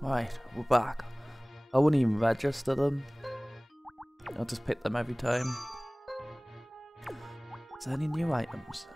Right, we're back. I wouldn't even register them. I'll just pick them every time. Is there any new items?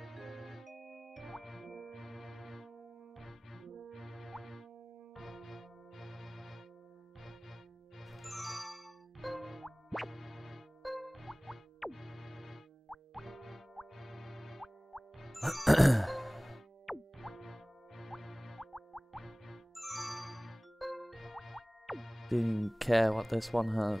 Care what this one has.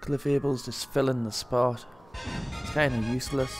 Clefable's just filling the spot. It's kind of useless.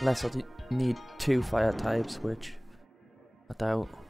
Unless I need two fire types, which I doubt.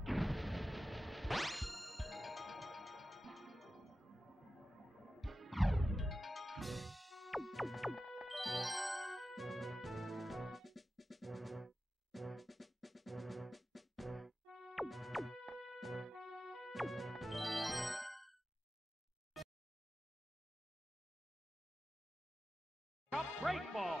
Great Ball.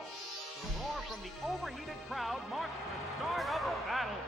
The roar from the overheated crowd marks the start of the battle.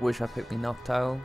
Wish I picked me Noctowl.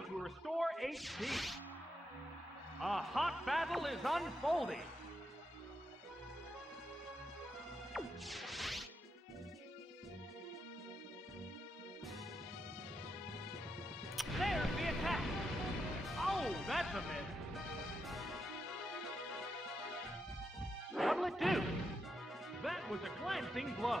Was blow.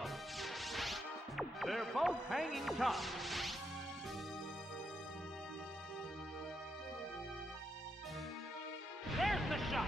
They're both hanging tough. There's the shot.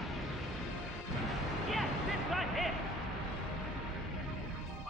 Yes, it's a hit.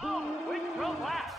Oh, it collapsed.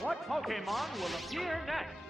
What Pokemon will appear next?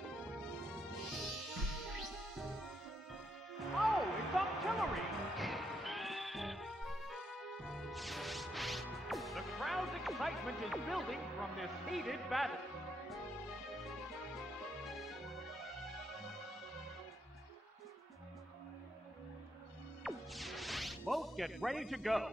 get ready to go.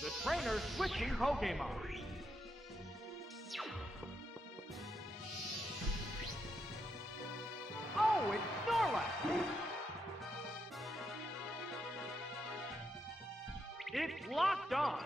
The trainer switching Pokemon. Oh, it's Snorlax! It's locked on.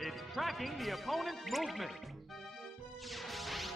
It's tracking the opponent's movement.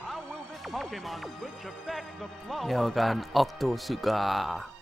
How will this Pokemon switch affect the flow? Yo, got an Octosuka.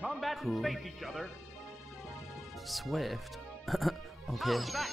Combatants cool. face each other. Swift. okay. That?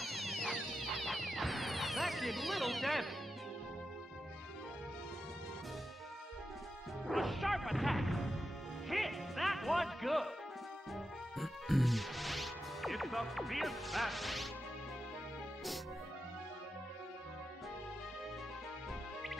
that did little damage. A sharp attack. Hit. That was good. it's a fierce battle.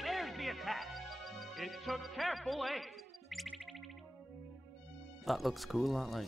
There's the attack. It took careful aim that looks cool that like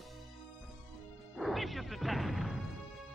Vicious attack.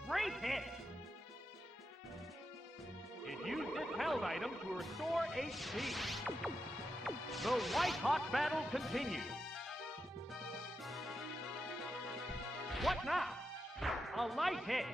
Great hit. It used its held item to restore HP. The white hot battle continues. What now? A light hit.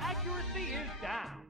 Accuracy is down.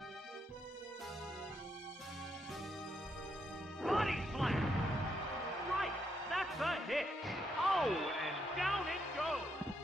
A hit. Oh, and down it goes.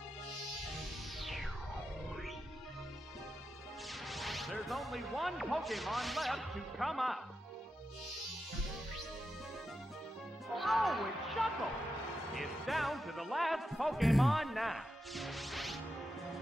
There's only one Pokemon left to come up. Oh, it's Shuckle! It's down to the last Pokemon now.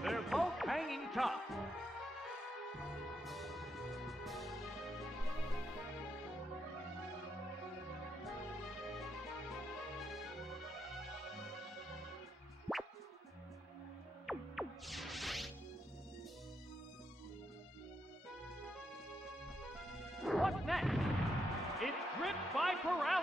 They're both hanging tough.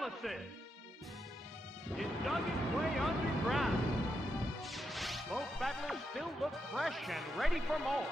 Paralysis. It dug its way underground. Both battlers still look fresh and ready for more.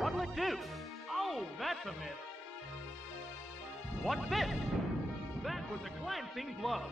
What'll it do? Oh, that's a miss. What's this? That was a glancing blow.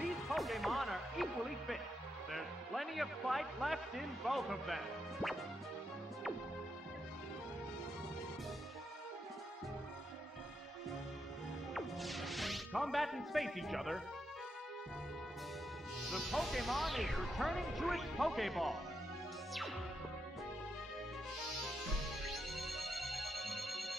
These Pokemon are equally fit. There's plenty of fight left in both of them. Combatants face each other. The Pokemon is returning to its Pokeball.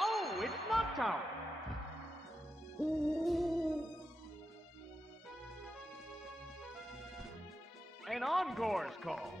Oh, it's Noctowl! An encore's call.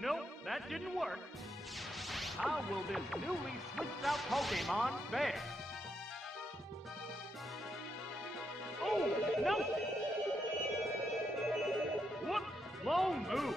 Nope, that didn't work. How will this newly switched out Pokemon fare? Oh, no! What slow move?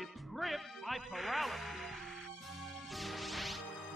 It's gripped by paralysis.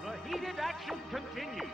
The heated action continues.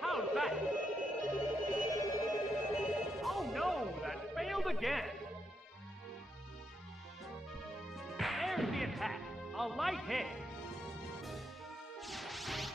How's that? Again. There's the attack. A light hit.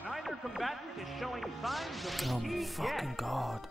Neither combatant is showing signs of oh fucking yet. god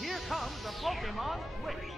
Here comes the Pokemon Switch.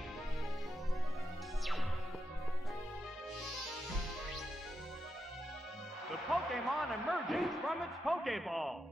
The Pokemon emerges from its Pokeball.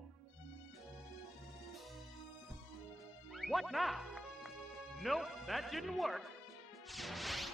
What now? Nope, that didn't work.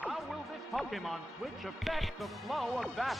How will this Pokemon Switch affect the flow of battle?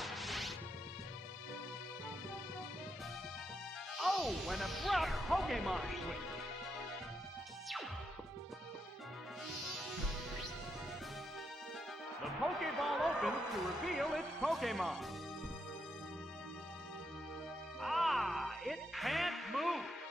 Oh, an abrupt Pokemon Switch. The Pokeball opens to reveal its Pokemon. Ah, it can't move.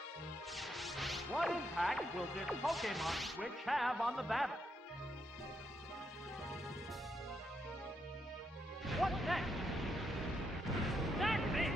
What impact will this Pokemon Switch have on the battle? What's next? That's it!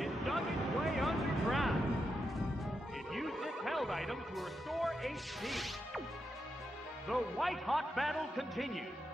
It dug its way underground. It used its held item to restore HP. The white hot battle continues.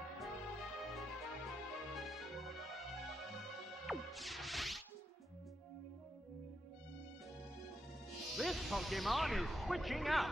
This Pokemon is switching out.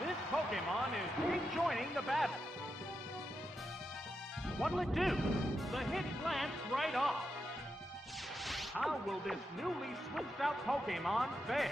This Pokemon is rejoining the battle. What'll it do? The hit glanced right off. How will this newly switched out Pokemon fare?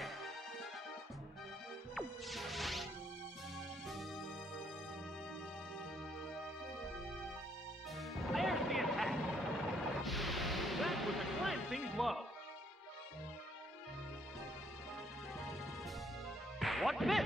What's this?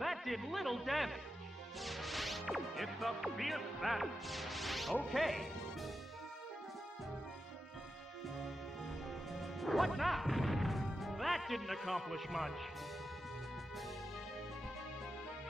That did little damage. It's a fierce battle. Okay. What now? That didn't accomplish much.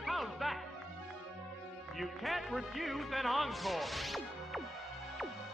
How's that? You can't refuse an encore.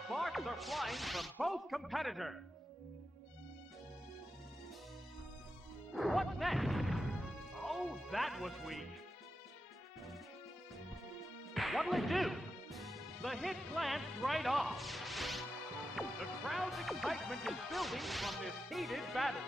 Sparks are flying from both competitors. What's next? Oh, that was weak. What'll it do? The hit glanced right off. The crowd's excitement is building from this heated battle.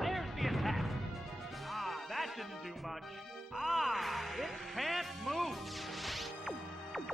There's the attack. Ah, that didn't do much. Ah, it can't move.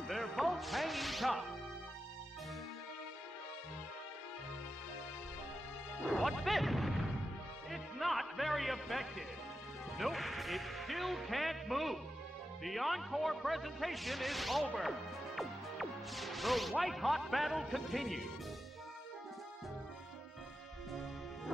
They're both hanging tough. What's this? It's not very effective. Nope, it still can't move. The encore presentation is over. The white hot battle continues.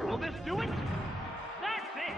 Will this do it? That's it!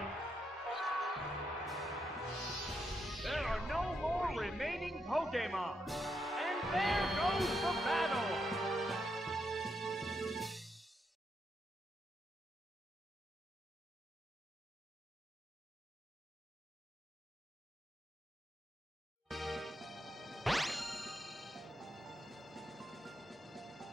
There are no more remaining Pokemon. And there goes the battle!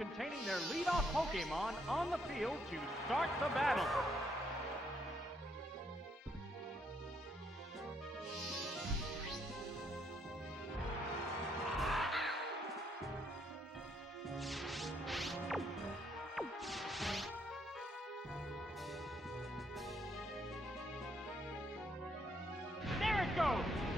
Containing their lead-off Pokemon on the field to start the battle.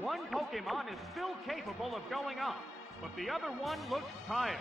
One Pokemon is still capable of going up, but the other one looks tired.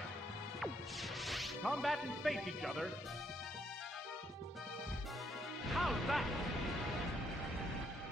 Combatants face each other. How's that?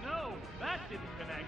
No, that didn't connect.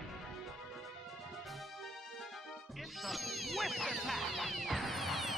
It's a swift attack!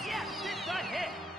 Yes, it's a hit!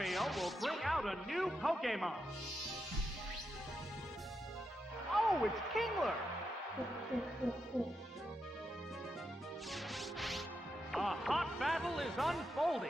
Will bring out a new Pokemon. Oh, it's Kingler! A hot battle is unfolding.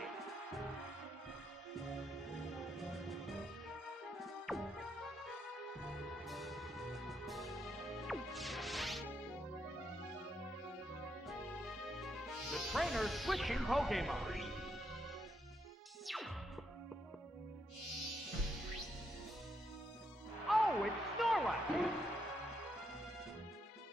The trainer's switching Pokemon.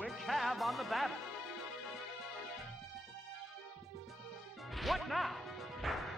Switch have on the battle? What now?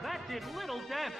That did little damage.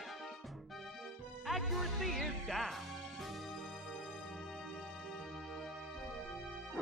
Accuracy is down.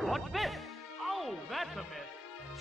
What's this? Oh, that's a miss.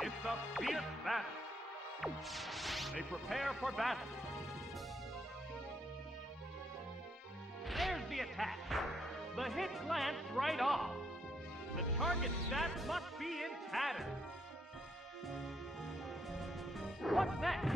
It's a fierce battle. They prepare for battle. There's the attack. The hit glanced right off. The target stats must be in tatters. What's next?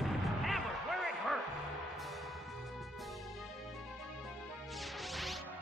Hammer where it hurts.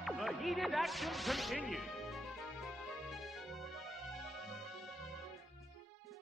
The heated action continues.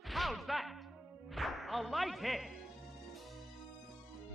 How's that? A light hit.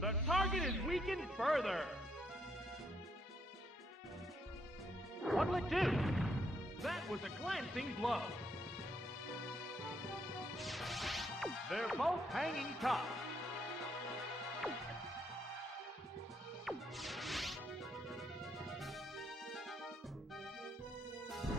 The target is weakened further. What'll it do? That was a glancing blow. They're both hanging tough.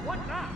What now?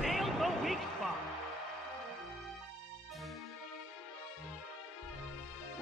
Nailed the weak spot.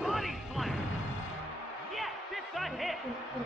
Body slam. Yes, it's a hit.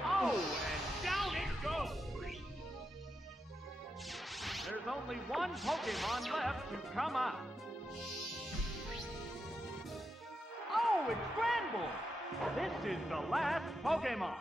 Oh, There's only one Pokemon left to come out. Oh, it's Granbull. This is the last Pokemon.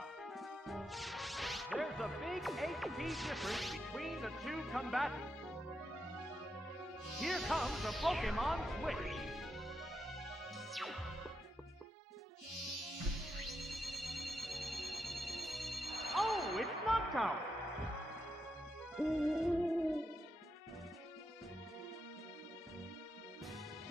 There's a big HP difference between the two combatants. Here comes a Pokemon switch. Oh, it's Noctowl.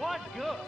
Was good.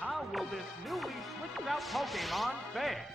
How will this newly switched out Pokemon fare?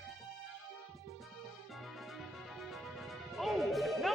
Oh, no!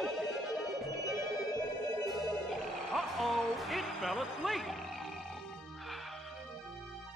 Uh-oh, it fell asleep.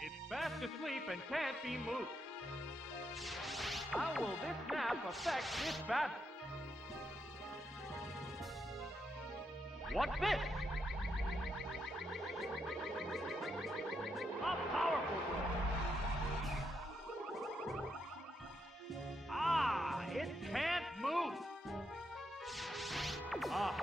It's fast asleep and can't be moved. How will this nap affect this battle? What's this?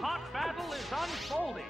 Hot battle is unfolding.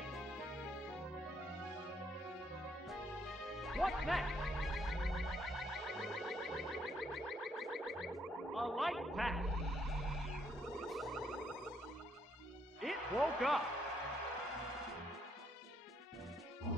What's next? A light pack. It woke up.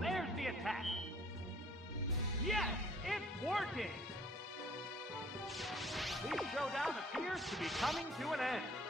There's the attack. Yes, it's working. This showdown appears to be coming to an end.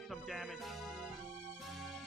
Inflicted some damage.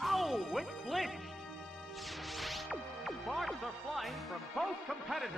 Oh, it glitched! Sparks are flying from both competitors.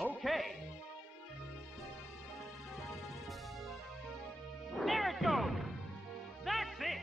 Okay. There it goes! That's it!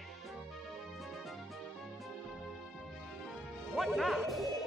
What now?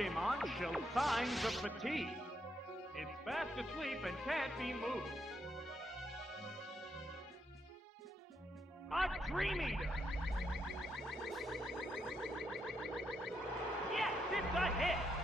Pokemon show signs of fatigue. It's fast asleep and can't be moved. A Dream Eater! Yes, it's a hit!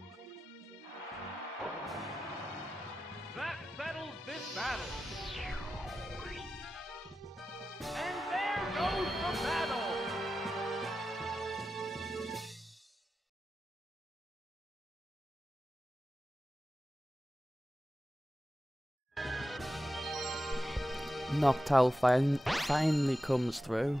Noctowl fin finally comes through.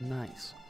Nice.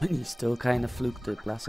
And he still kind of fluked it, bless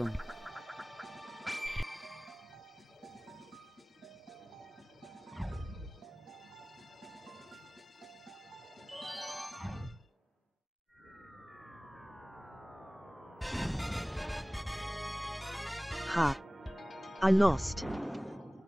I lost.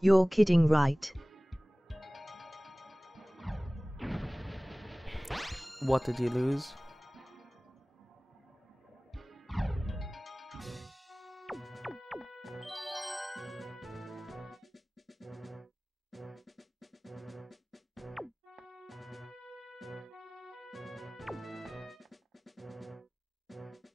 You're kidding, right? What did you lose?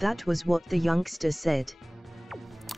That was what the youngster said.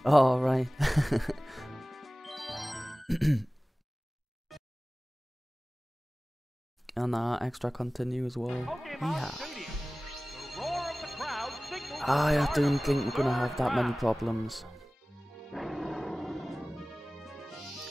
Oh, right. and uh, extra continue as well. Pokemon Yeah. Stadium. The roar of the crowd signals I don't think we're gonna have that many problems.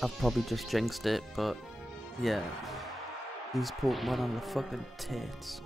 I've probably just jinxed it, but yeah. These Pokemon are the fucking tits.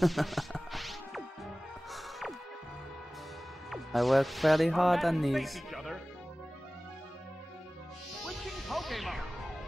I work fairly hard on these. Switching Pokemon.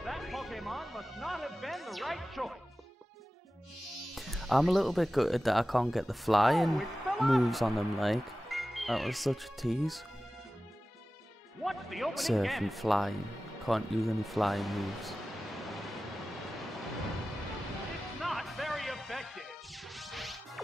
That Pokemon must not have been the right choice. I'm a little bit gutted that I can't get the Oh, flying it's moves on them, like. That was such a tease. What's the opening Surf and flying. Can't use any flying moves. It's not very effective.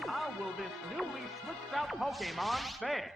How will this newly switched out Pokemon fare?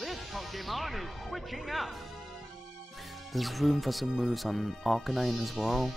This Pokemon is switching out. There's room for some moves on Arcanine as well.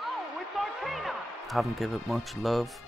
Oh, it's Arcanine! Haven't given it much love,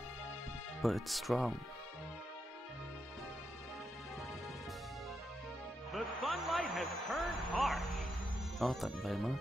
but it's strong. The sunlight has turned harsh. Oh, thank you very much.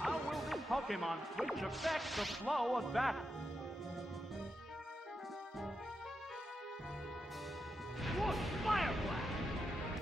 How will this Pokemon switch affect the flow of battle?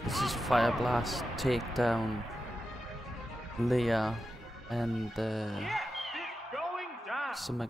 This is Fire Blast, Takedown, Leer, and uh, something.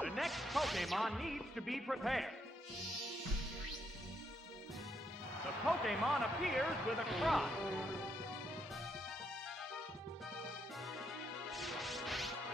The next Pokemon needs to be prepared. The Pokemon appears with a cry.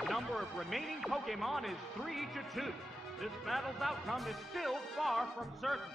The number of remaining Pokemon is 3 to 2. This battle's outcome is still far from certain.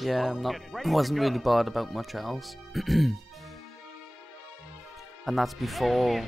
Yeah, I'm not. wasn't really bothered about much else. and that's before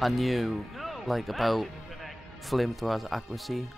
I knew like about flamethrower's accuracy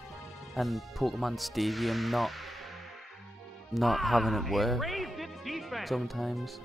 and Pokemon Stadium not not having it Ah, work raised its defense. sometimes.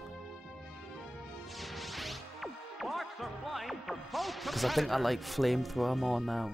Sparks are flying from both Because I think I like flamethrower more now.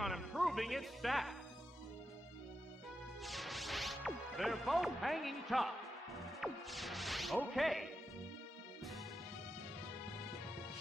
On improving its stats. They're both hanging tough. Okay.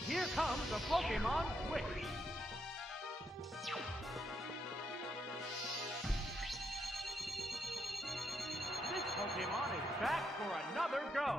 Here comes a Pokemon Switch. This Pokemon is back for another go.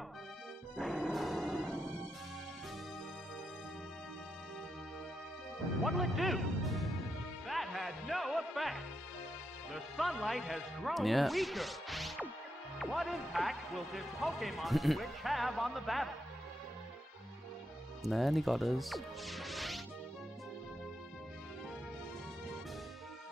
What'll it do? Had no effect. The sunlight has grown Yeah. weaker. What impact will this Pokemon Switch have on the battle? Then he got us.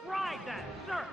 Ride that surf!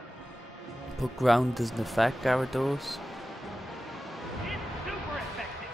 But ground doesn't affect Gyarados. It's super effective!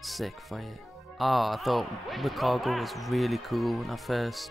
Sick fire. Ah, I thought Magcargo was really cool when I first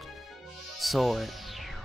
saw it.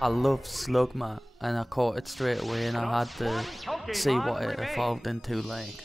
I love Slugma, and I caught it straight away, and I had to see what it evolved into. Like,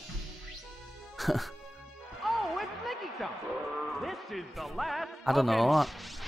Oh, it's Nicky This is the last. I don't know.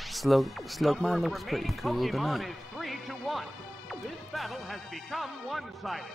Slug Slugma looks pretty cool, doesn't it? is three to one. This battle has become one-sided.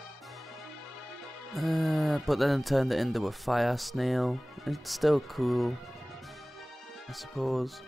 Uh, but then turned it into a fire snail. It's still cool, I suppose.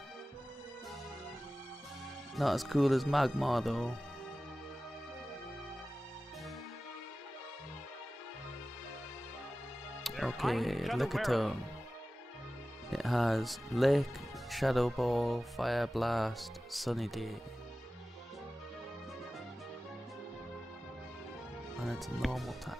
Not as cool as Magmar though. Okay, each other look at warily. It has Lake, Shadow Ball, Fire Blast, Sunny Day. And it's a normal type.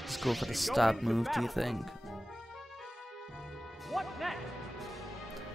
Let's go for the stab move, do you think?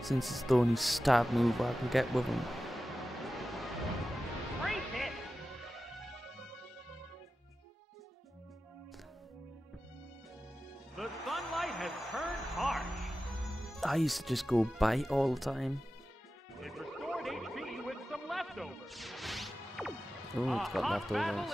Since it's the only stab move I can get with him. Great hit. The sunlight has turned harsh. I used to just go bite all the time. It restored HP with some leftovers. Oh, it's got leftovers.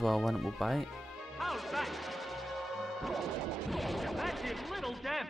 As well went with bite. How's that? Did little damage.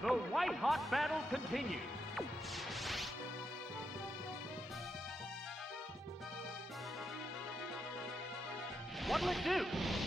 The white hot battle continues. What'll it do?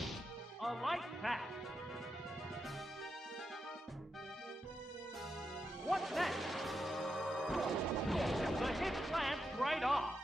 The hit glanced right off.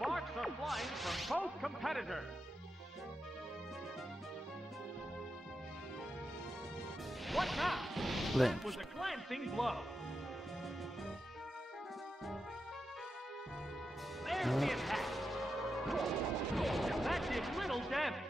Sparks are flying from both competitors. What now? That was a glancing blow. There's the attack. That did little damage.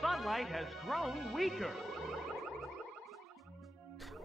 Sunlight has grown weaker.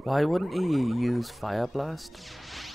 Why wouldn't he use Fire Blast?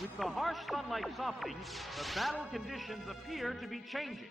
With the harsh sunlight softening, the battle conditions appear to be changing.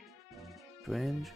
Strange.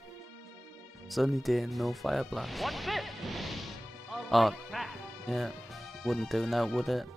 Sunny day and no Fire Blast. What's this? A Oh. Yeah, wouldn't do now, would it?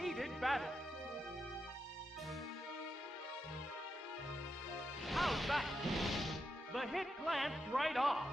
Heated battle. How's that? The hit glanced right off.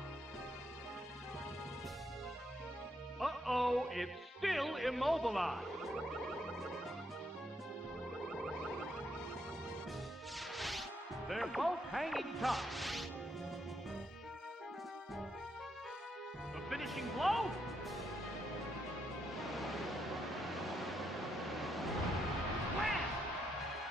Uh-oh, it's still immobilized. They're both hanging tough. The finishing blow?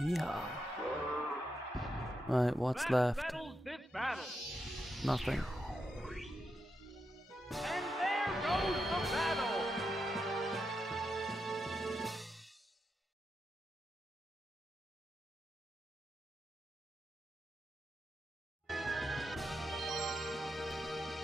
Yeah. Right, what's left? Nothing. And there goes the battle.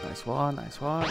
Nice one, nice one.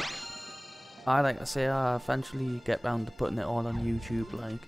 I like to say I eventually get round to putting it all on YouTube, like.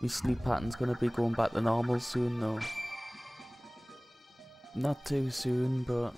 My sleep pattern's gonna be going back to normal soon though. Not too soon, but...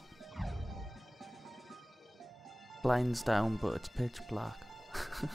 Blinds down, but it's pitch black.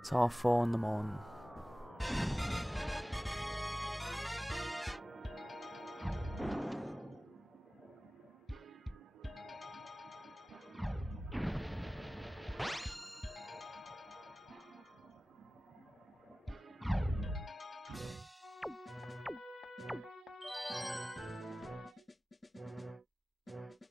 it's half four in the morning.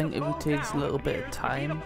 Think if Where's takes a little bit of time.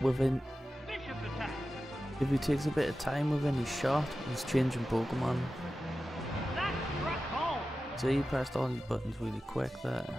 Within, if he takes a bit of time within his shot, he's changing Pokemon. So he pressed all his buttons really quick there. It.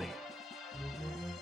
It.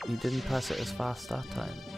He didn't press it as fast that time.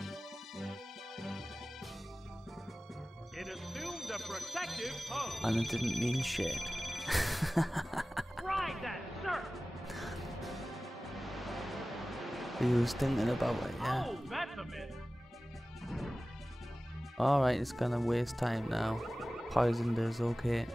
And it didn't mean shit. Ride that surf. He was thinking about it, yeah. Oh, that's a miss. Alright, it's gonna waste time now. Poisoned is okay.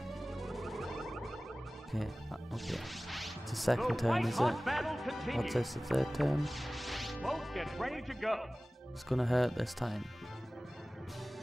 Okay, uh, okay. It's the second turn, is it? hot battle continues. What's this, the third turn? Both get ready to go. It's gonna hurt this time.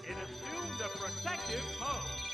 It assumed a protective pose.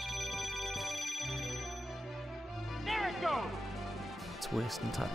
It's wasting time.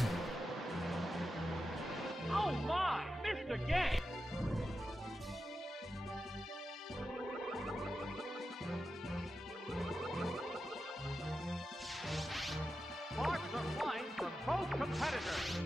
Oh my, missed again. Sparks are flying from both competitors.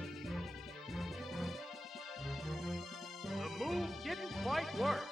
The move didn't quite work.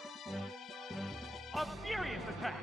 A furious attack.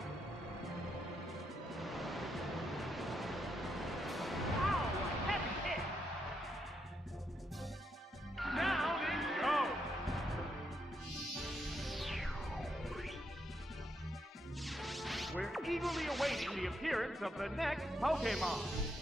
Appearance of the next Pokemon.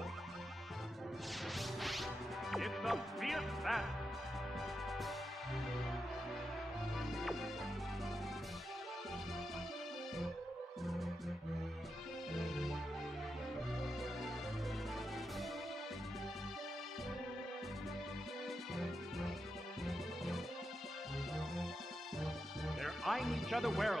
Eyeing each other warily.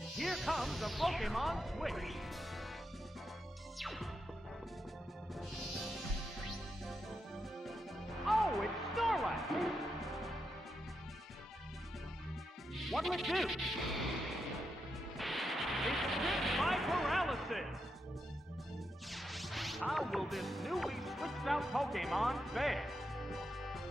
Here comes a Pokemon Switch. Oh, it's Snorlax! What'll it do?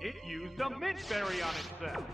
It used a mint berry on itself.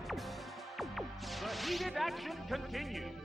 The heated action continues.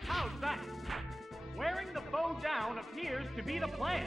How's that? Wearing the bow down appears to be the plan.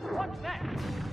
What's next?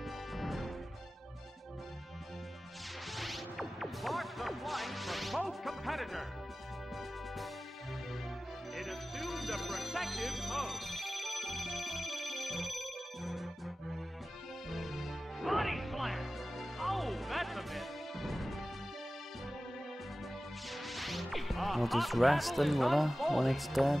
I'll just rest is will I? When it's dead.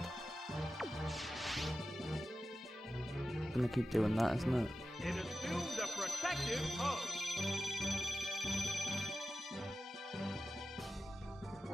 Gonna keep doing that, isn't it?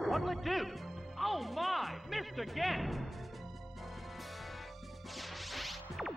What'll it do? Oh my! Missed again!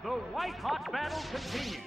The white hot battle continues.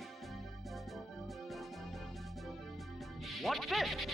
What's this?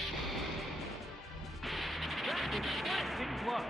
Blow.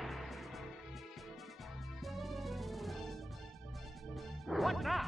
What now?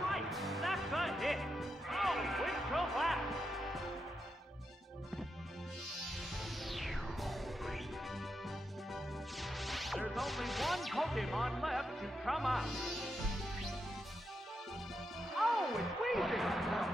Right, that's a hit. Oh, collapse. There's only one Pokemon left to come out. Oh, it's Weezing!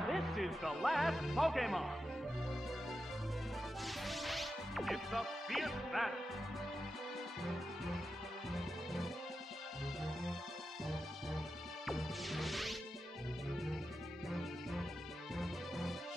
This is the last Pokemon. It's a fierce battle.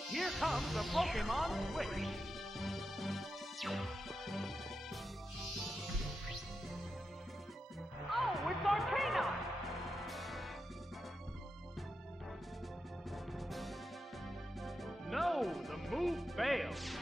Here comes the Pokemon Switch. Oh, it's Arcanine! No, the move failed.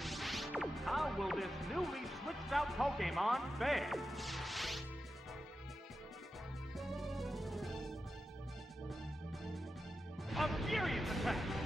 Out Pokemon fare? A furious attack!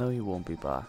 No, he won't be back.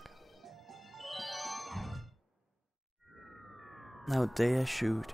Now dare shoot.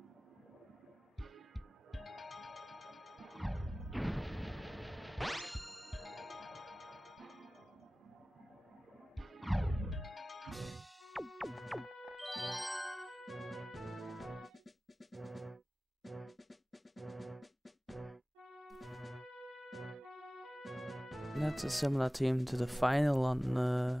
A similar team to the final on uh,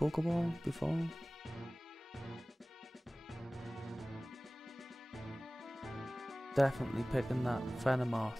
Pokeball before. Definitely picking that Venomoth.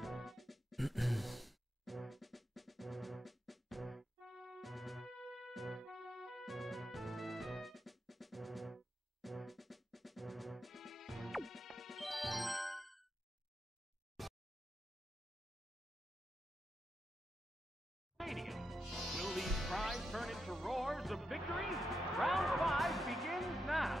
Round five begins now.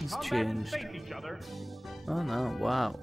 He's changed. face each other. Oh no, wow.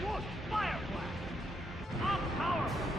Whoa, fire blast! A powerful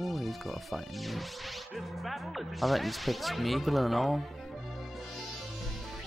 blow. Taken down fucking One beautiful. hit. That was just too quick. Oh, he's got a fighting move. This battle is I bet he's picked Smeargle and all.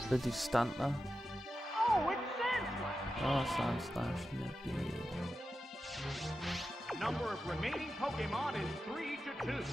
Bloody Stantler. Oh, it's Sandslash! Oh, Sand Slash. Nippy. Number of remaining Pokemon is 3 to 2.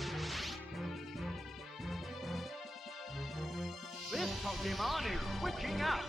This Pokemon is switching out.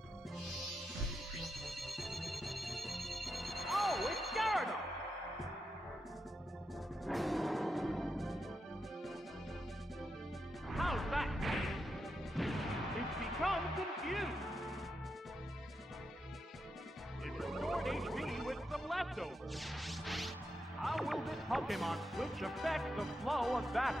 Pokemon switch affect the flow of battle?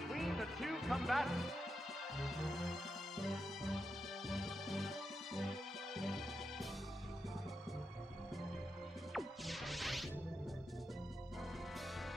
Between the two combatants.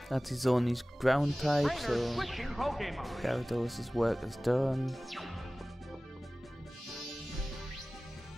That's his only ground type, so Gyarados' work is done.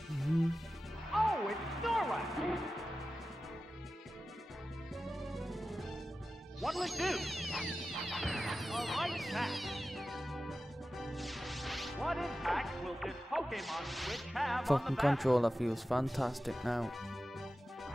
hmm Oh, it's Snorlax! What'll it do? Fucking battle? controller feels fantastic now.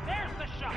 There's the shot.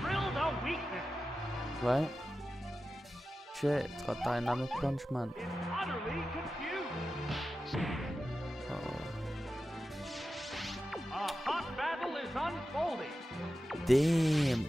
Drill the weakness. Right? Shit, it's got dynamic punch, man. It's utterly confused. Oh. A hot battle is unfolding. Damn.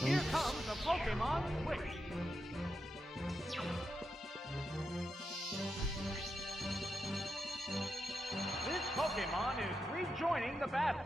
Here comes a Pokemon switch. Pokemon is rejoining the battle.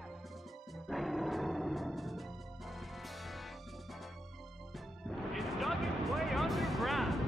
It dug its way underground.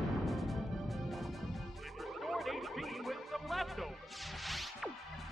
It restored HP with some leftovers.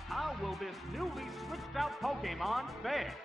How will this newly switched out Pokemon fare?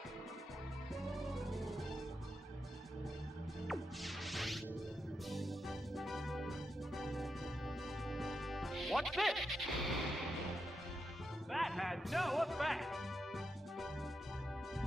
What's this? No effect.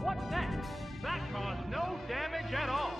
What's next? That caused no damage at all.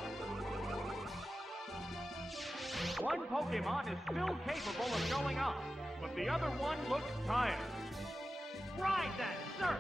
One Pokemon is still capable of going up, but the other one looks tired. Ride that surf!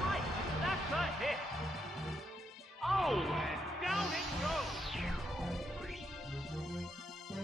Right, that's a hit! Oh, and down it goes!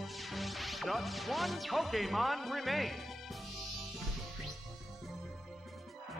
Just one Pokemon remains.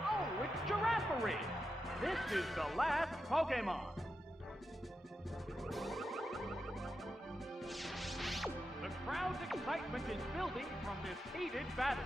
Oh, it's Girafarig! This is the last Pokemon. The crowd's excitement is building from this heated battle.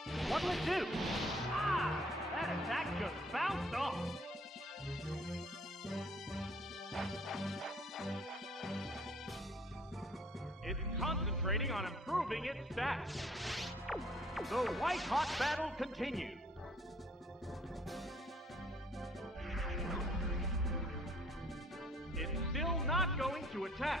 that?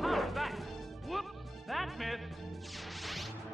How's that? Whoops, that missed.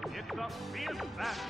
It's a fierce battle.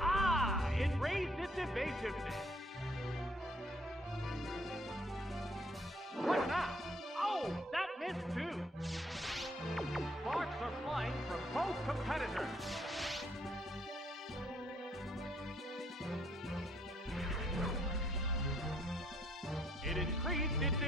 Ah, it raised its evasiveness.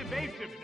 Activation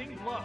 seems low.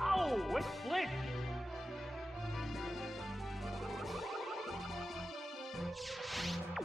Oh, it's split!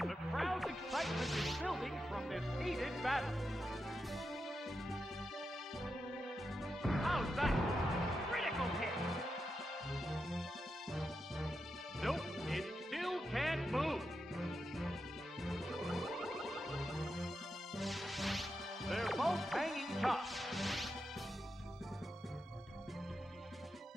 The crowd's excitement is building from this heated battle. How's that?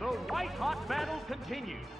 The white-hot battle continues.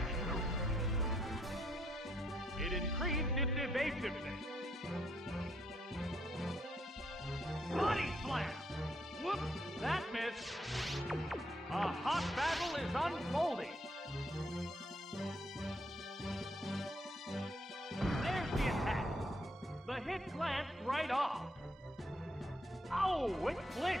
Blitz!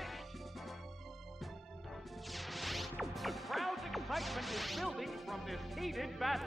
The crowd's excitement is building from this heated battle.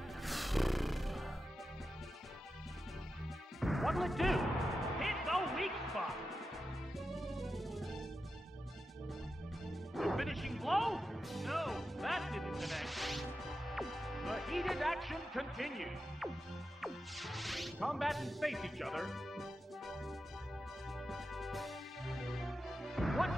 What'll it do? Hit the weak spot! The finishing blow? No, that didn't connect. The heated action continues. Combatants face each other,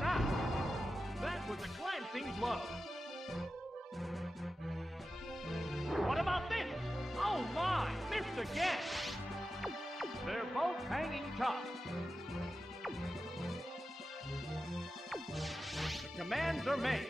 Ah, that was a glancing blow. What about this? Oh my, missed again. They're both hanging tough. The commands are made.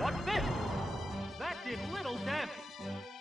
What's this? That did little damage.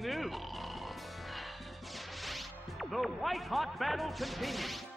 new. The white-hot battle continues.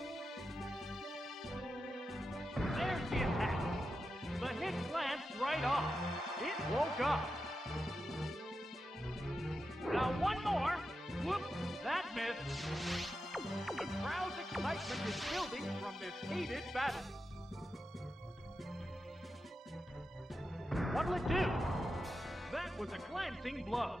A glancing.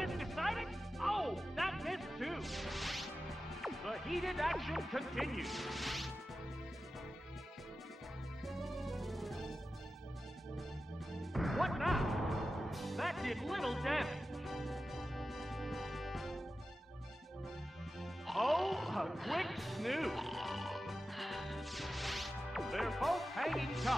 Is decided? Oh, that missed too. The heated action continues.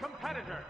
Competitors.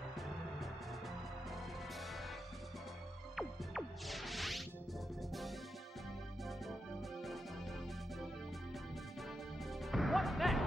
What's next?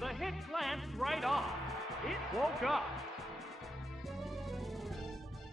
The hit glanced right off. It woke up.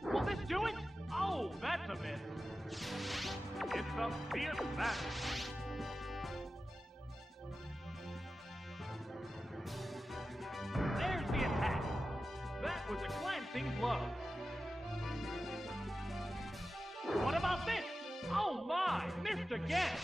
Will this do it? Oh, that's a miss. It's a fierce battle. Again.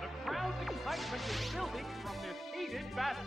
The crowd's excitement is building from this heated battle.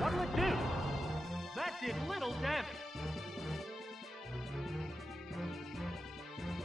What'll it do? That did little damage.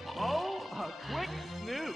Oh, a quick snooze.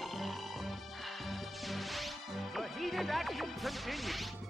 The heated action continues.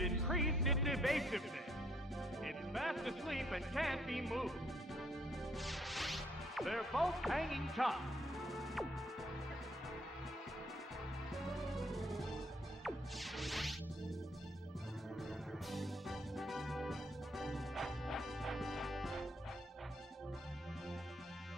It increased its evasiveness. It's fast asleep and can't be moved. They're both hanging tough.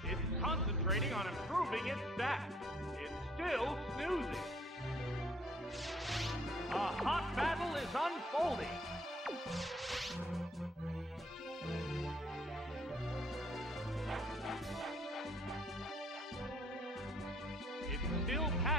It's concentrating on improving its stats. It's still snoozing.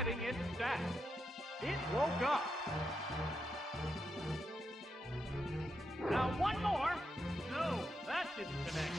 Padding its stats. It woke up. Now one more. No, that didn't connect.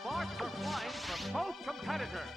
Sparks are flying from both competitors.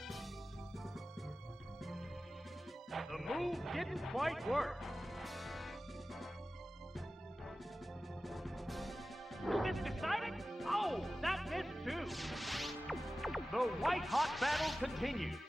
The move didn't quite work. Is this decided? Oh, that missed too. The white hot battle continues.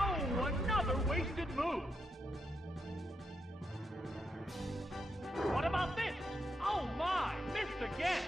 Oh, another wasted move. What about this? Oh my, missed again.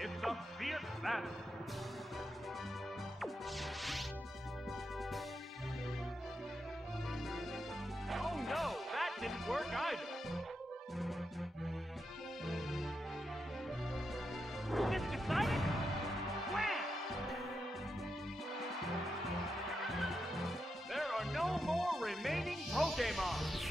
It's a fierce battle. Oh no, that didn't work either.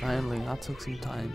Finally, that took some time.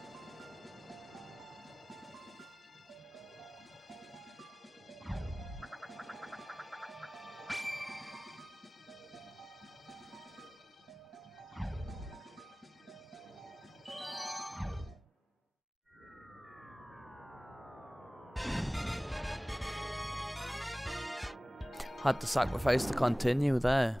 Had to sacrifice to continue there.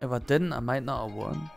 If I didn't, I might not have won.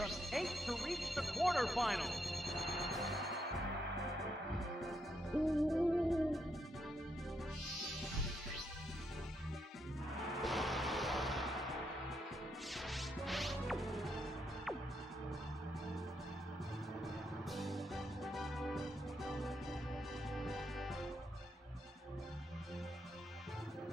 Just eight to reach the quarterfinals.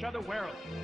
Each other warily.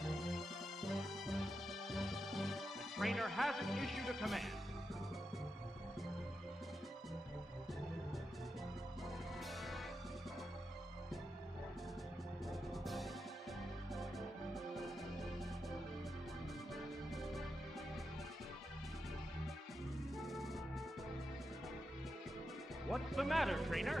What's the matter, trainer?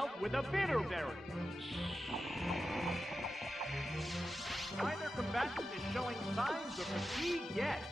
Itself with a bitter berry. Neither combatant is showing signs of fatigue yet.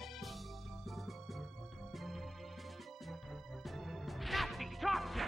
Nasty toxic!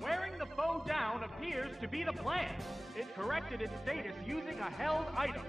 Wearing the foe down appears to be the plan. It corrected its status using a held item.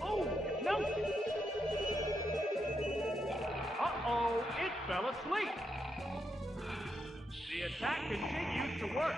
Oh, no! Uh-oh, it fell asleep. The attack continues to work.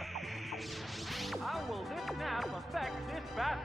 How will this nap affect this battle?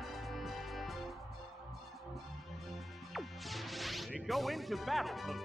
They go into battle mode.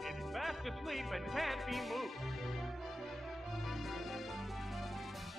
It's fast asleep and can't be moved.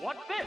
What's this?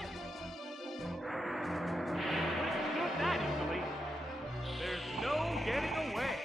Withstood that easily. There's no getting away.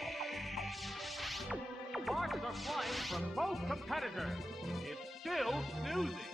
Sparks are flying from both competitors. It's still snoozing.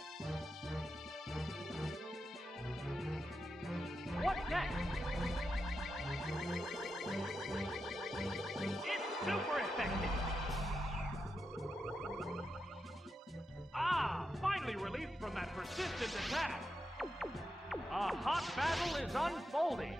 What next? It's super effective. Ah, finally released from that persistent attack. A hot battle is unfolding.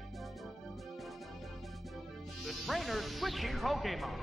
The trainer's switching Pokemon.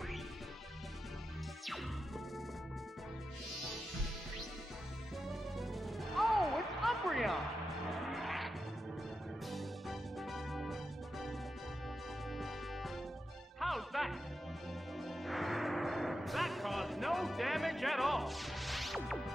Oh, it's Umbreon! At all.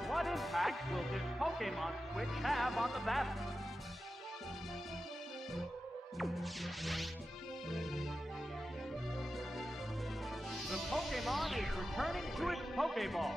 What impact will this Pokemon switch have on the battle? The Pokemon is returning to its Pokeball.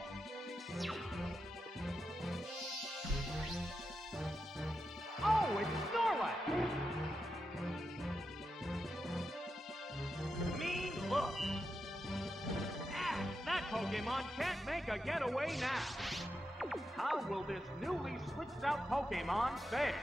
Pokemon can't make a getaway now. How will this newly switched out Pokemon fare?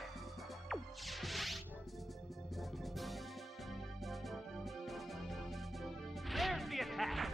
There's the attack.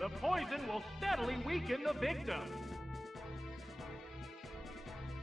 The poison will steadily weaken the victim.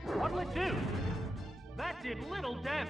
What'll it do? That did little damage.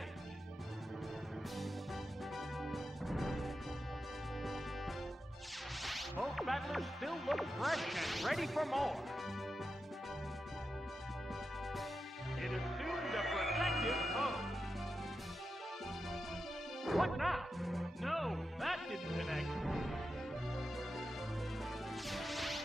Both battlers still look fresh and ready for more. It assumed a protective pose. What now? No, that didn't connect.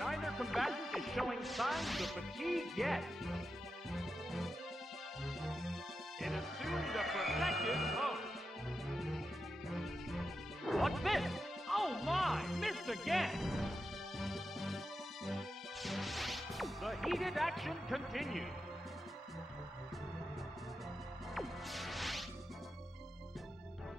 Neither combatant is showing signs of fatigue yet. It assumed a protective pose. What's this? My! Missed again! The heated action continues.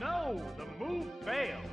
No, the move failed.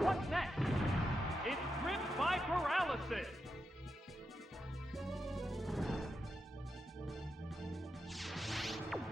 What's next? It's gripped by paralysis.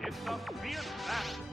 It's a fierce battle.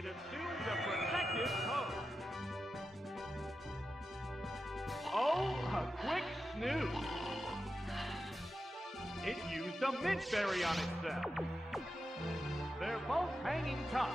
It assumed a protective pose. Oh, a quick snooze. It used a mint berry on itself. They're both hanging tough.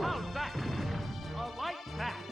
How's that? A light pass.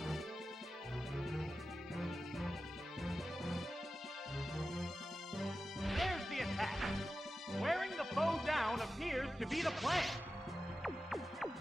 Attack. Wearing the foe down appears to be the plan.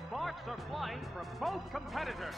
Sparks are flying from both competitors.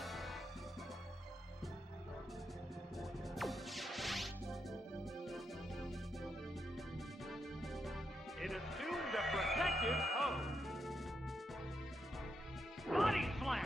It assumes a protective pose. Body slam!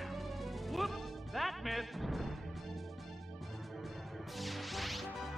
Whoops, that missed.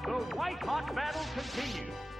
The white hot battle continues.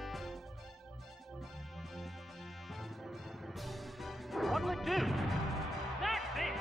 That's it!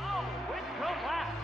Oh, collapsed!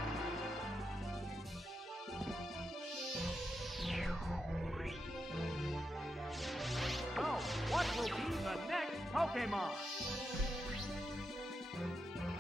So, oh, what will be the next Pokemon?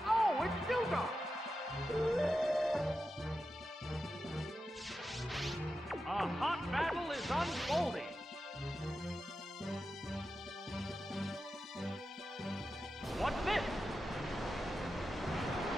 Oh, it's Dewgong! A hot battle is unfolding. What's this?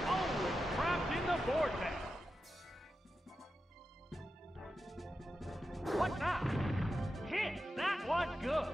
Oh, it's trapped in the vortex. What now? Hit! That was good.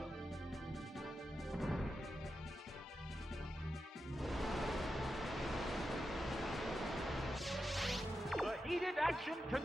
The heated action continues.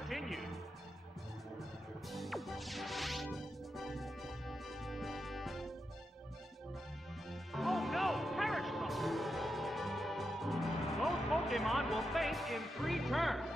In three turns.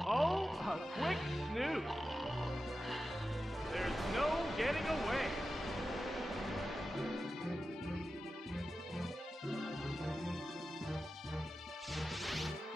Oh, a quick snooze. There's no getting away.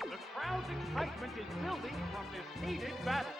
The crowd's excitement is building from this heated battle.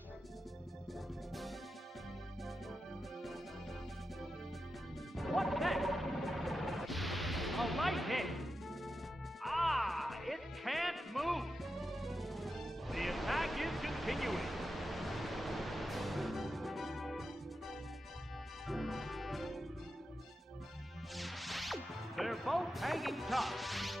Tough.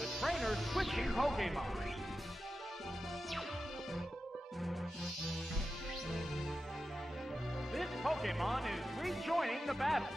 The trainer's switching Pokemon. This Pokemon is rejoining the battle.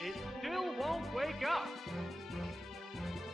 It still won't wake up.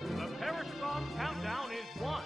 The Perish Song countdown is one.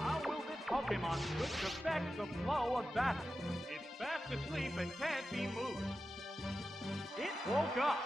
How will this Pokemon switch affect the flow of battle? It's fast asleep and can't be moved. It woke up.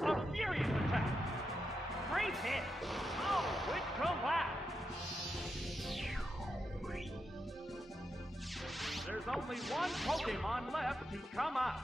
A furious attack. Great hit. Oh, it collapsed. There's only one Pokemon left to come out.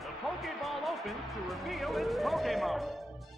The Pokeball opens to reveal its Pokemon.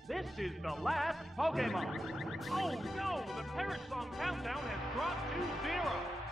This is the last Pokemon. Oh no, the Perish Song countdown has dropped to zero.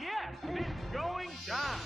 Yes, it's going down.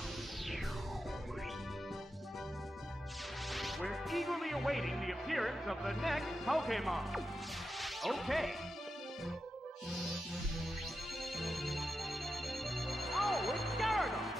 We're eagerly awaiting the appearance of the next Pokemon. Okay. Oh, it's Gyarados!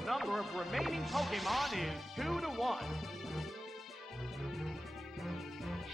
The number of remaining Pokemon is two to one.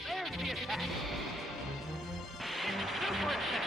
There's the attack. Super attack.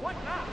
What now?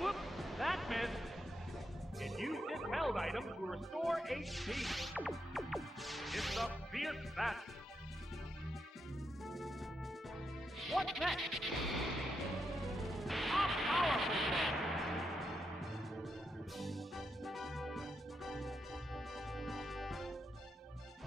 Whoops, that missed. It used its held item to restore HP. It's a fierce battle. What's next?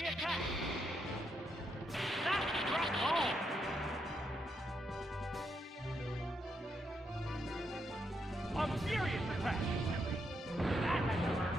the attack. That struck home. A furious attack. That to hurt.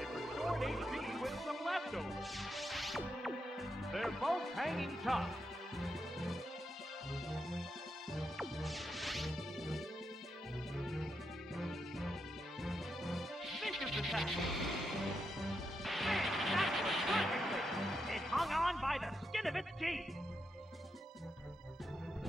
It restored HP with some leftovers. They're both hanging tough. Vicious attack.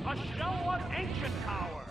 A show of ancient power.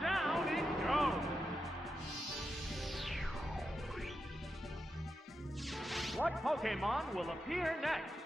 Down it goes. What Pokemon will appear next?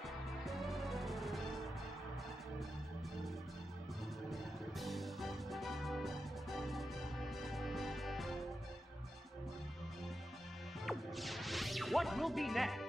What will be next?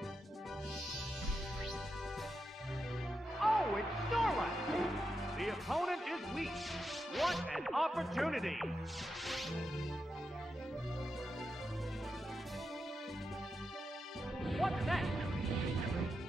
What's next?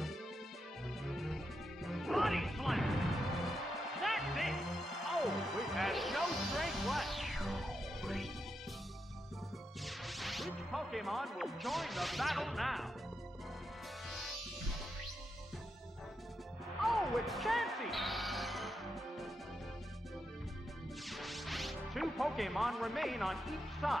Pokemon remain on each side.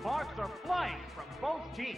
Sparks are flying from both teams.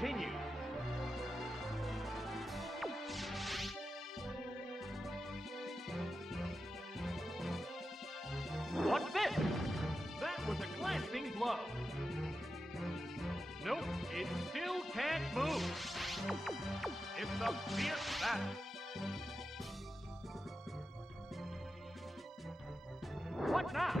What now?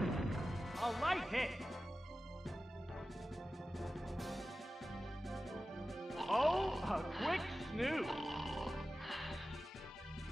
A light hit. Oh, a quick snooze.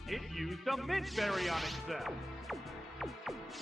It used a mint berry on itself.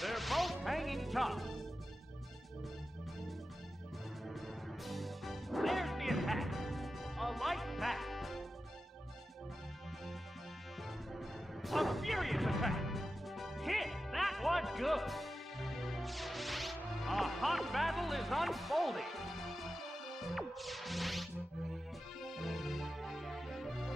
They're both hanging tough.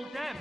Damage.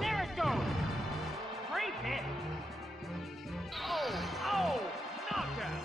There it goes! Great hit! Oh, oh! Knockout!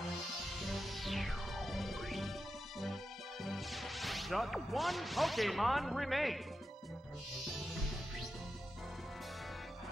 Just one Pokemon remains.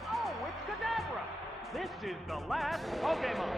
Oh, it's Kadabra! This is the last Pokemon.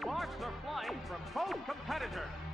Sparks are flying from both competitors.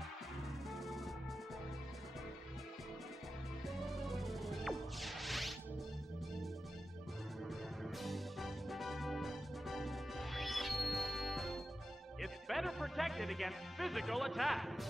It's better protected against physical attacks.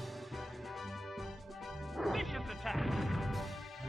Vicious attack.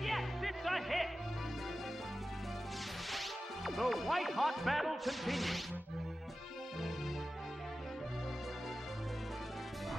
Yes, it's a hit. The white hot battle continues.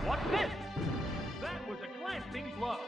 What's this? That was a glancing blow.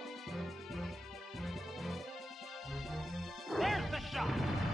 The shot.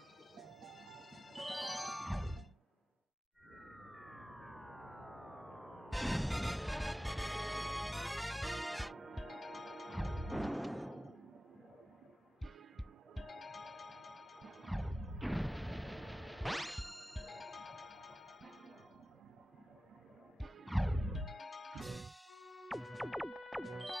The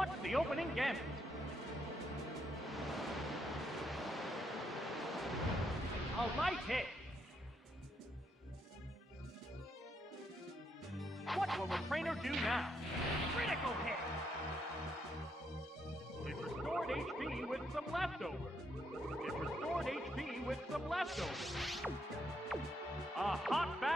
What's the opening gambit?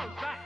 How's that?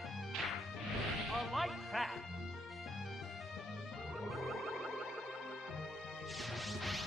A light pass.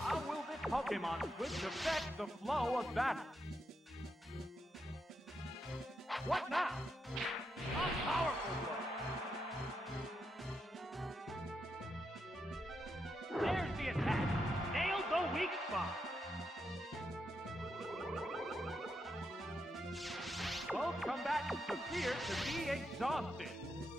How will this Pokemon switch affect the flow of battle?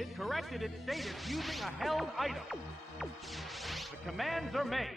It corrected its status using a held item. The commands are made.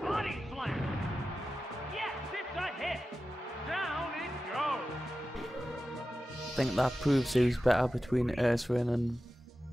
Body slam! Yes, it's a hit! Down it goes! I think that proves who's better between Ursaring and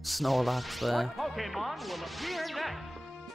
Snorlax there, What Pokemon will appear next?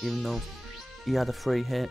even though he had a free hit.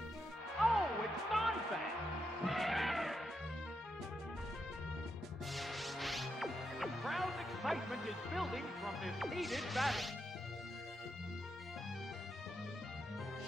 Excitement is building from this heated battle.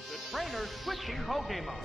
The trainer's switching Pokemon.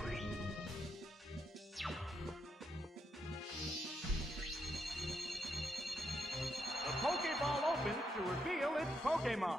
The Pokeball opens to reveal its Pokemon.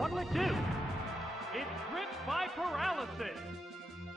What'll it do? It's gripped by paralysis.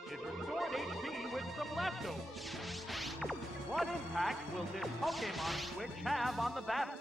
It restored Leftovers. What impact will this Pokemon switch have on the battle?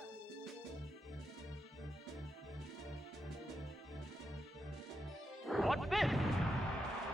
What's this?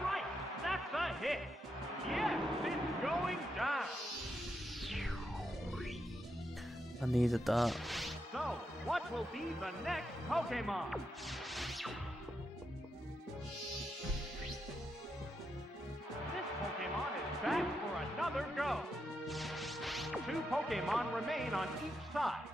Right, that's a hit. Yes, it's going down. I needed that. So, what will be the next Pokemon? Pokemon remain on each side.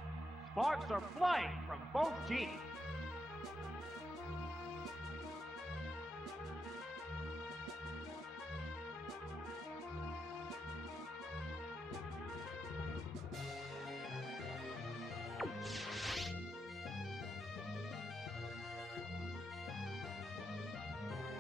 Sparks are flying from both teams.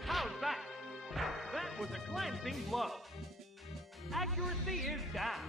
How's that? That was a glancing blow. Accuracy is down.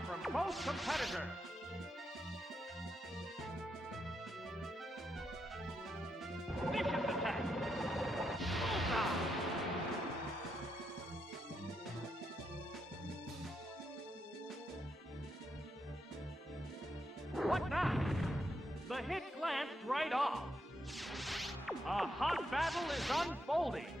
Hot battle is unfolding.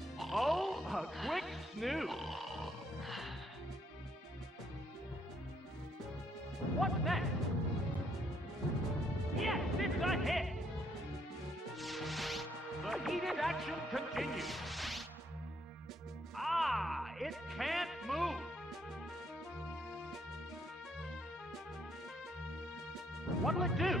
It do?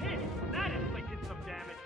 Hit! That inflicted some damage.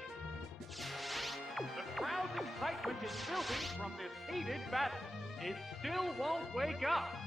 The crowd's excitement is building from this heated battle. It still won't wake up.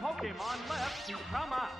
One Pokemon left to come out.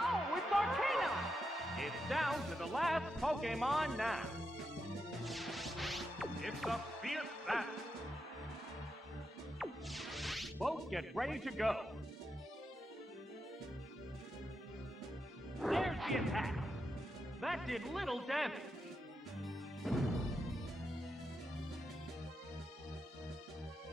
Oh, it's Arcanine! It's down to the last Pokemon now. It's a fierce battle. Both get ready to go. There's the attack. That did little damage.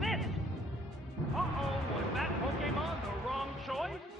this? Uh-oh, was that Pokemon the wrong choice?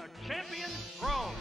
The champion throne!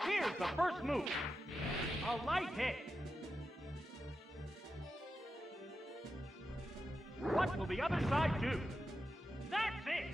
Here's the first move. A light hit. The other side too. That's it!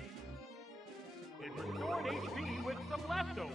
It restored HP with some leftovers.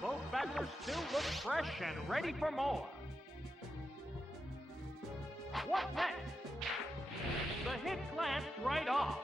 Both battlers still look fresh and ready for more. What next? The hit glanced right off.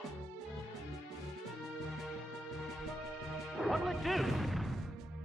What'll it do?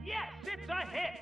Yes, it's a hit!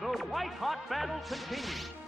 The white hot battle continues.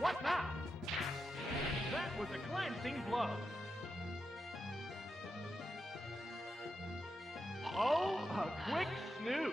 What now? That was a glancing blow. Oh, a quick snooze.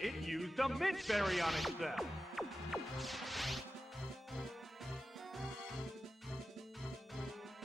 It used a mint berry on itself.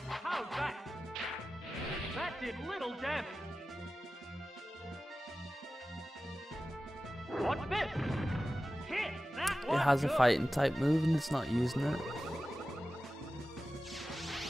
How's that? That did little damage. It has a fighting type move and it's not using it.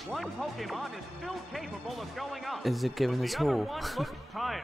One Pokemon is still capable of going up. Is it giving us his the other whole? one looks tired.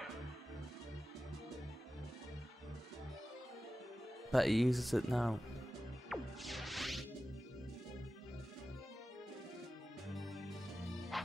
Bet he uses it now.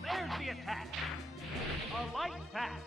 There's the attack. A light pass.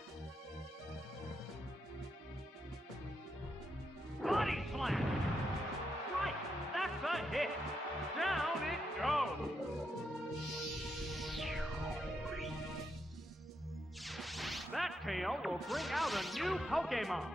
Will bring out a new Pokemon.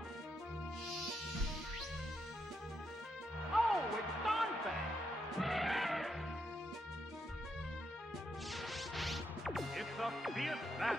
Oh, it's Donphan. It's a fierce battle.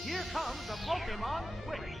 Here comes a Pokemon Switch.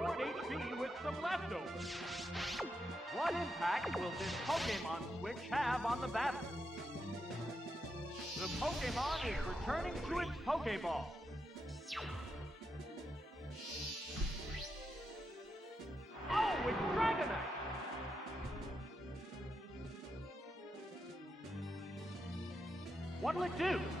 What'll it do?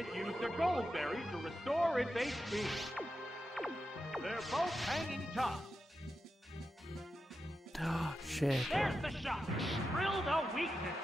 it used a Gold Berry to restore its HP. They're both hanging tough. Oh, shit. There's the shot. Drill the weakness.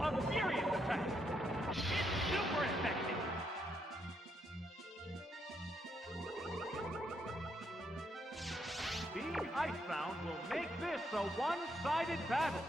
A furious attack. It's super effective. Being icebound will make this a one-sided battle.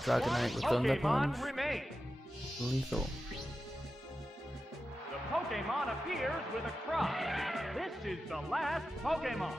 Dragonite with Thunder Punch. Lethal. The Pokemon appears with a cross. This is the last Pokemon.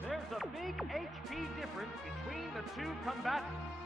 There's a big HP difference between the two combatants.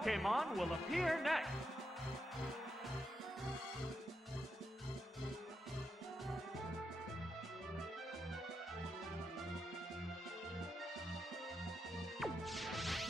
Pokemon will appear next.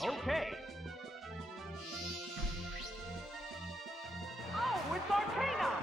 Okay. Oh, it's Arcanine!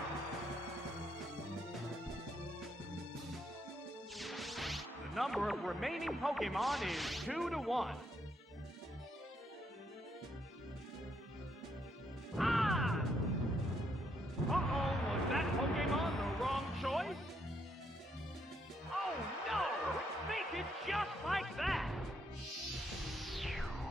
The number of remaining Pokemon is 2 to 1.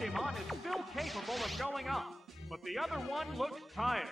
Pokemon is still capable of going up, but the other one looks tired.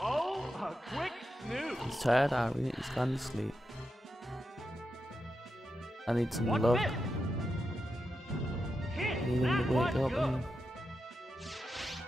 Oh, a quick snooze. He's tired out, really. he's gone to sleep. I need some What's love. Hit, I need him to wake up.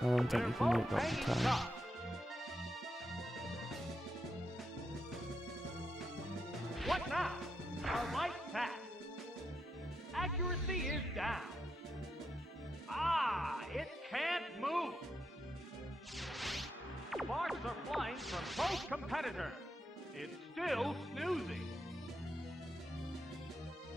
And I don't think he can wake up in time.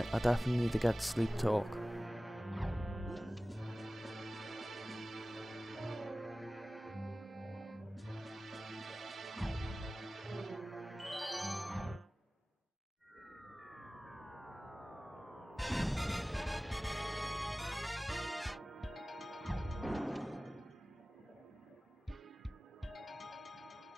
night. I definitely need to get sleep talk.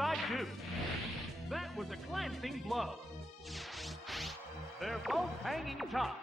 Side do? That was a glancing blow. They're both hanging tough.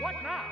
What now?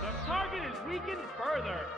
The target is weakened further.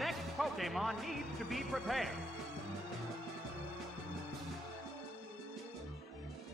Next Pokemon needs to be prepared.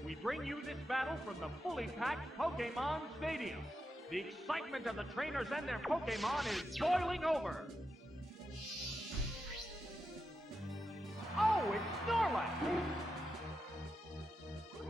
We bring you this battle from the fully packed Pokemon Stadium. The excitement of the trainers and their Pokemon is boiling over. Oh, it's Snorlax!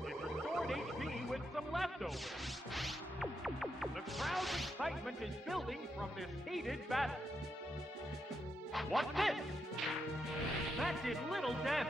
It restored HP with some leftovers. The crowd's excitement is building from this heated battle. What's this? That did little damage.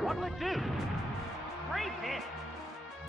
What'll it do? Great hit!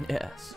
Yes.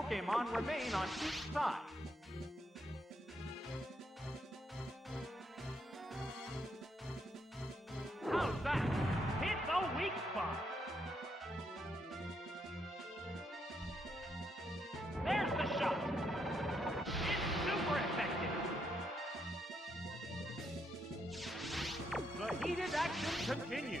Continues.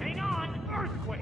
Hang on, earthquake.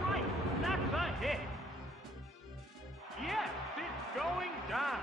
Right, that's a hit. Yes, it's going down.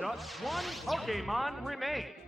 Just one Pokemon remains.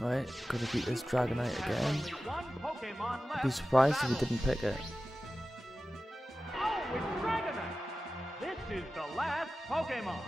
Right, gotta beat this Dragonite again. I'd Be surprised if we didn't pick it. Oh, it's Dragonite! This is the last Pokemon!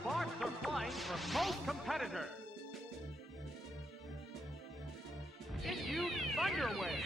Sparks are flying from both competitors! It used Thunder Wave!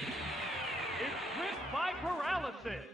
It's gripped by paralysis!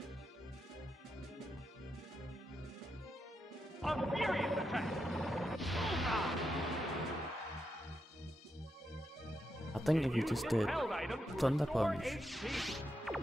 A furious attack! Bullseye! I think if you just did Thunder Punch.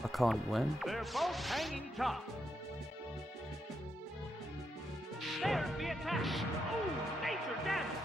I can't win. They're both hanging tough. There's the attack. Oh, nature damage.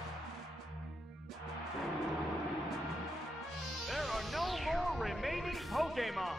There are no more remaining Pokemon.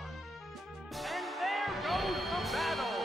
And there goes the battle.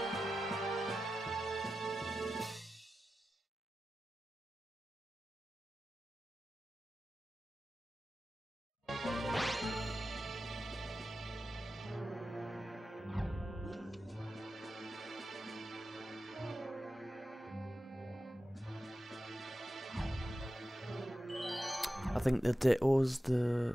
think the ditto's the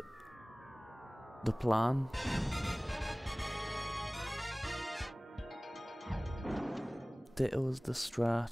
the plan. Ditto's the strat.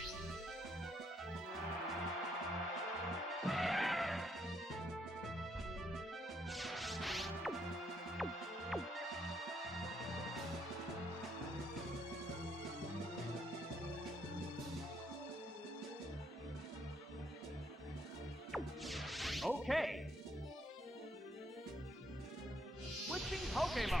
Switching Pokemon.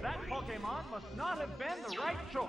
That Pokemon must not have been the right choice.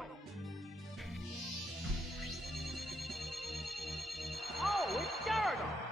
Oh, it's Gyarados!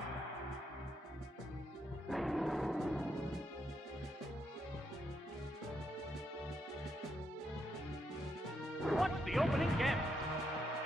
What's the opening gambit?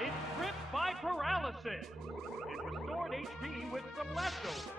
It's gripped by paralysis. It restored HP with some leftovers.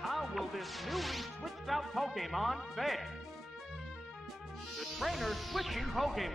How will this newly switched out Pokemon fare? The trainer's switching Pokemon.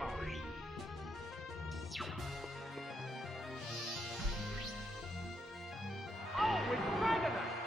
Oh, it's Dragonite!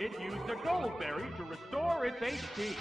It used a gold berry to restore its HP.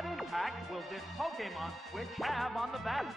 What impact will this Pokemon switch have on the battle?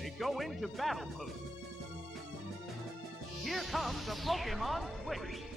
They go into battle pose. Here comes a Pokemon switch.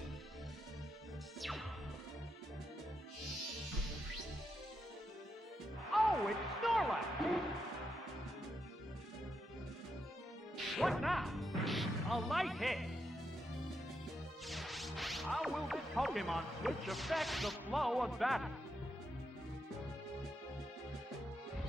Pokemon switch affect the flow of battle?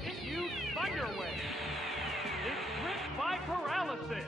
It used Thunder Wave. It's gripped by paralysis.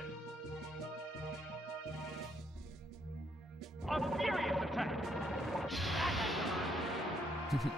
A furious attack. That had to hurt.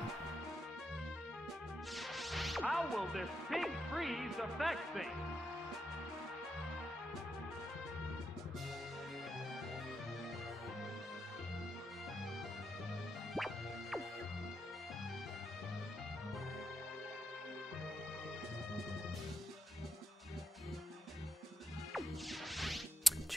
How will this big freeze affect things?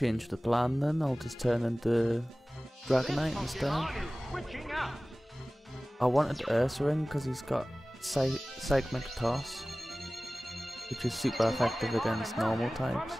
Change the plan then, I'll just turn into Dragonite instead. Pokemon is switching out. I wanted Ursaring because he's got Psy Toss, which is super effective against normal types.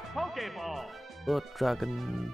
But Dragon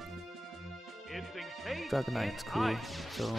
Dragonite's cool, so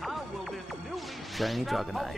How will this newly Shiny Dragonite.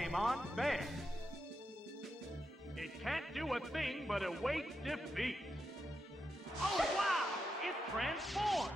It can't do a thing but await defeat. Oh wow! It transformed!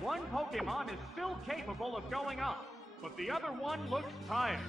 One Pokemon is still capable of going up, but the other one looks tired.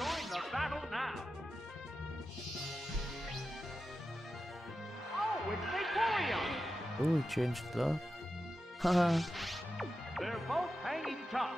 Join the battle now? Oh, it's Vaporeon. oh, he changed up. Haha, They're both hanging tough.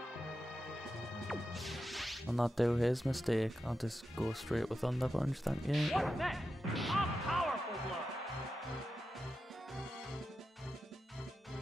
I'll not do his mistake. I'll just go straight with Thunder Punch. Thank you. What's next? A powerful blow.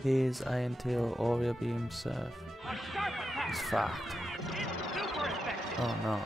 Here's Iron Tail, Aurora Beam, Surf. A sharp attack. It's fact. It's super effective. Oh no.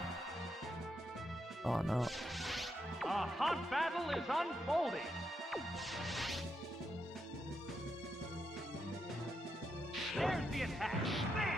Oh no. A hot battle is unfolding. There's the attack. Bam!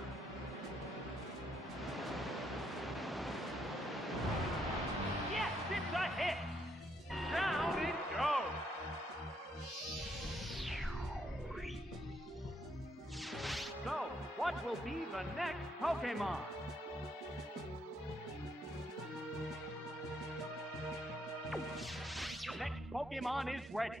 Pokemon is ready.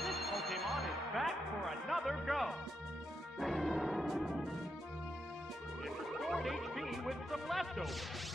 This Pokemon is back for another go. It restored HP with some leftovers.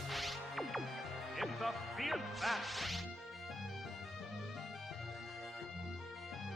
It's a fierce battle.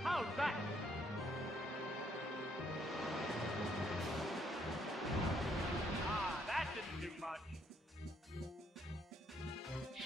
How's that?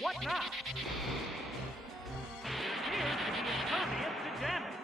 What now? It appears to be impervious to damage.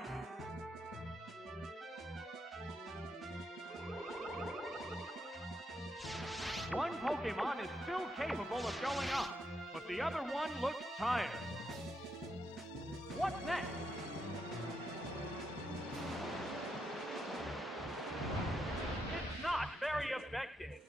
One Pokemon is still capable of going up, but the other one looks tired. What's next? It's not very effective.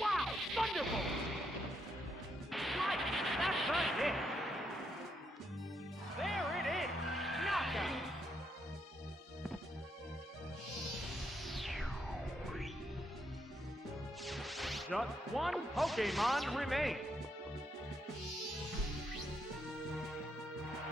Wow! Thunderbolt! Right! That's a hit! There it is! Knockout! Just one Pokemon remains.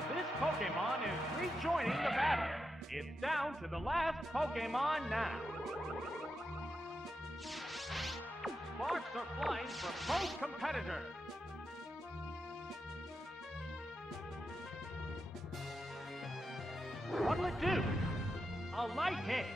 This Pokemon is rejoining the battle. It's down to the last Pokemon now. Sparks are flying from both competitors. What'll it do? A light hit.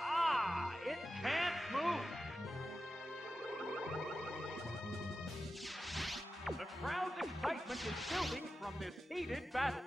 Ah, it can't move. The crowd's excitement is building from this heated battle.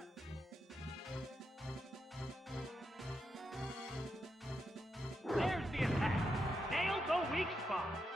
There's the attack. Nailed the weak spot.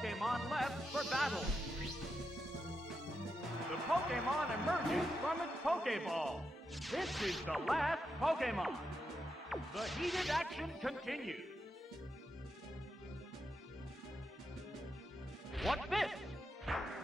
Pokemon left for battle. The Pokemon emerges from its Pokeball. This is the last Pokemon. The heated action continues. What's this?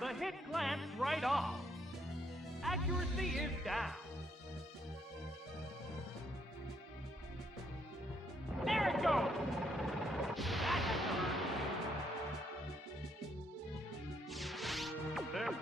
The hit glanced right off. Accuracy is down.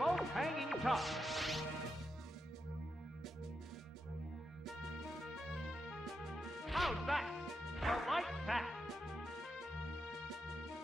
Both hanging tough. How's that? A light pass.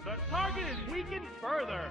The target is weakened further.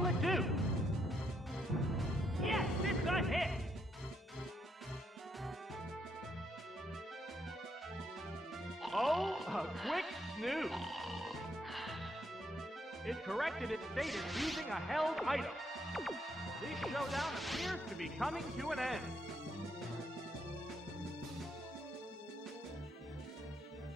Do? Yes, it's a hit. Oh, a quick snooze. It corrected its status using a held item. This showdown appears to be coming to an end.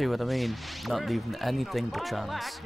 See what I mean? Not leaving anything to chance.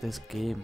This game.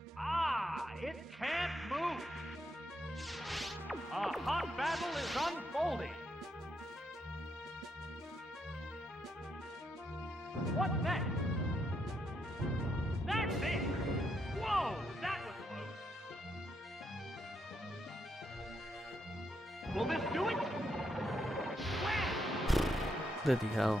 Hell.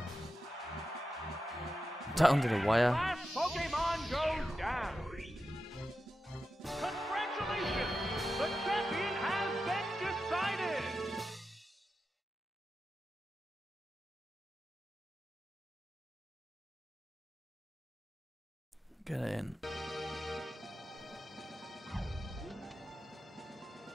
Down to the wire.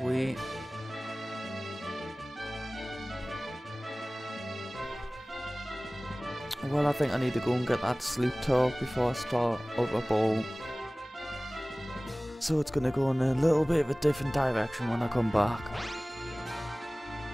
Sweet. Well, I think I need to go and get that sleep talk before I start Ultra Ball. So it's gonna go in a little bit of a different direction when I come back.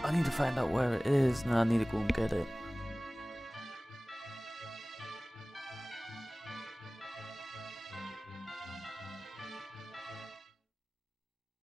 I need to find out where it is and I need to go and get it.